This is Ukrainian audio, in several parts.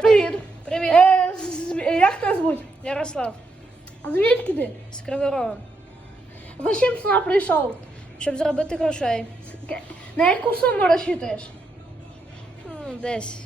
Привіт. Привіт. Е, з- Як тебе звуть? Ярослав, Звідки ти? з Криворога. За сюди прийшов? Щоб заробити грошей. На яку суму розчитуєш? Десь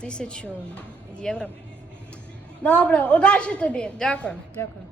тисячу євро. Добре, удачі тобі. Дякую. Дякую.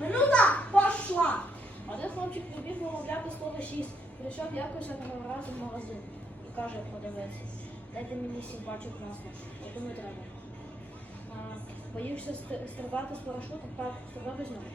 Минута пошла. Один хлопчик побіг вимовляти слово шість. Прийшов якось одного разу в магазин і каже продавець, дайте мені сім пачок масла, яку не треба. А, боїшся стрибати з парашуту, так, без нього.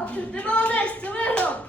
А що, ти молодець, ти виграв.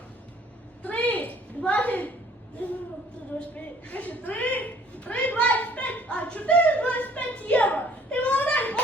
Три, двадцять. Кажи, три, три, двадцять п'ять, а чотири, двадцять п'ять євро. Ти молодець,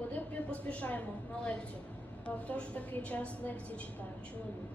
Куди ми поспішаємо на лекцію? А хто ж такий час лекції читає? Чоловік.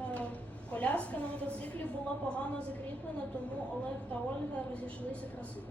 Е, Коляска на мотоциклі була погано закріплена, тому Олег та Ольга розійшлися красиво.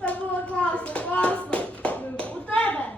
Це було класно, класно. У тебе.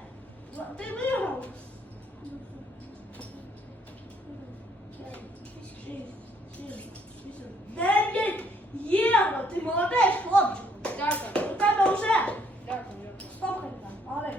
Ти виграв. Дев'ять євро. Ти молодець, хлопчику. Дякую. У тебе вже. Дякую, дякую. Слухай там, але.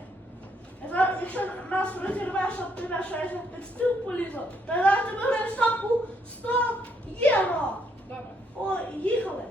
Якщо- Якщо нас розірвеш, щоб тебе ще я під стіл полізав, то я тебе виграю ставку 100 євро. Добре. О, їхали.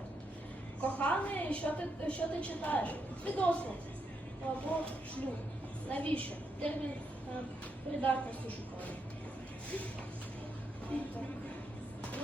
Що ти, що ти читаєш? Свідоцтво або шлюб. Навіщо? Термін е, придатності шукали.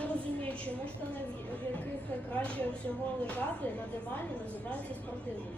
Не розумію, чому штани, в яких краще всього лежати на дивані, називаються спортивними.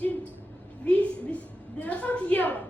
7, 8, 10, 900 євро.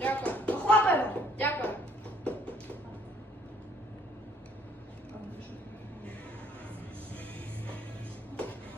Дякую. Похлопаємо. Дякую.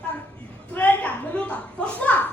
Так, третя. Пошла!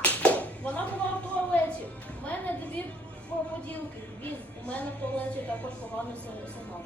Вона була в туалеті. У мене дві поділки. Він у мене в туалеті також погано сигнал.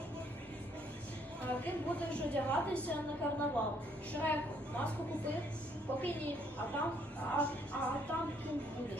А ким будеш одягатися на карнавал? Шреку, маску купив. Поки ні. А там, а, а там ким будеш?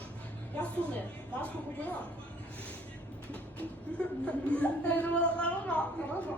Я суне, маску купила? Це було хорошо, хорошо.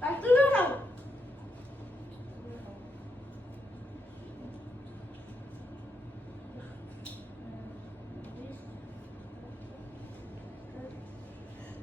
Так, ти виграв.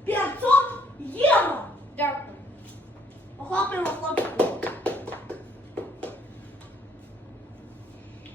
П'ятсот євро. Дякую. Похлопаємо хлопчику.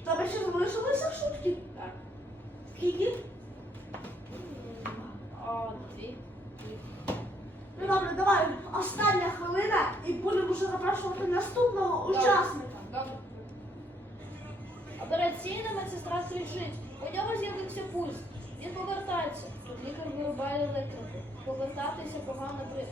Тебе ще залишилися шутки? Так. Скільки? А, дві. Ну добре, давай. Остання хвилина і будемо вже запрошувати наступного Добре. учасника. Добре. Операційна медсестра кричить. У нього з'явився пульс. Він повертається. Тут лікар вирубає електрику. Повертатися погано при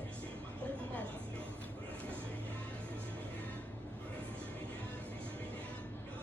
предмет.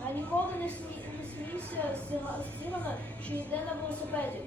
А ніколи не, смій, не смійся з Сіга- Сігана, що йде на велосипеді.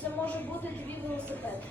Це може бути твій велосипед.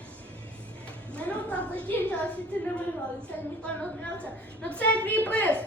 Минута закінчилась і ти не виграли. Це ніхто не розбирався. Ну це твій приз.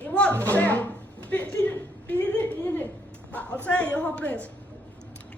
І от це. Пі- пі- Підійди, підійди. А, оце його приз.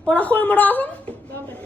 Порахуємо разом. Добре.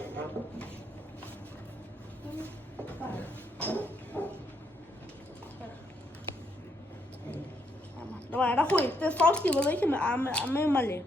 Давай, рахуй. Ти фотки великими, а ми, а ми малі.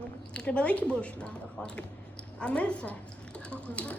Ну, Ти великий будеш? Да, рахувати. А ми все. Рахуємо.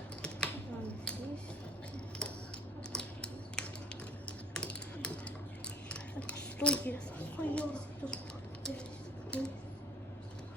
Сто є,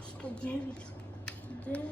сто дев'ять, дев'ять,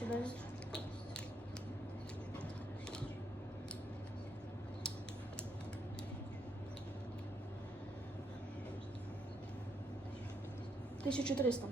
10. Тисячу триста.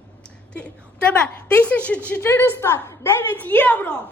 У тебе 1409 євро.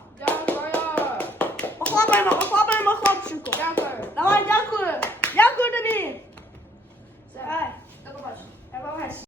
Похлопаємо, похлопаємо хлопчику. Дякую. Давай, дякую.